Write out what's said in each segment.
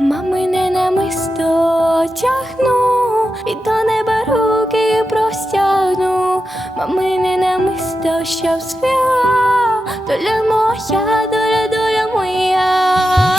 Мамине намисто тягну, і до неба руки простягну, мамине намисто, що свіла, доля моя, доля, доля моя.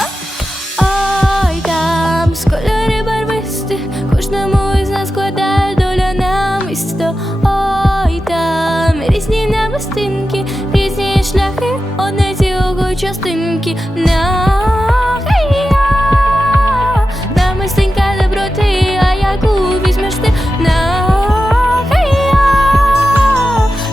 Ой, там з кольори барвистих, кожному із нас складає доля намисто. Ой, там різні намистинки, різні шляхи, одне цілого частинки. Нахия,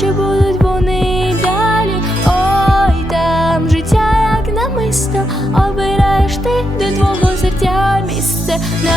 що будуть вони далі. Ой, там життя, як намисто, обираєш ти до твого серця місце. На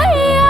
Нахая,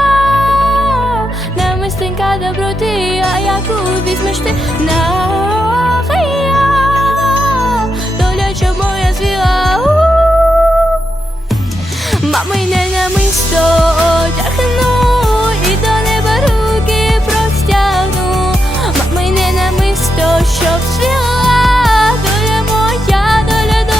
намистенька доброти, а яку візьмеш ти? Нахая,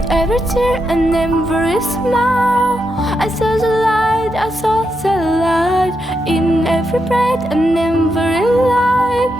In every tear and every smile, I saw the light, I saw the light. In every breath and every life,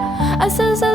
I saw the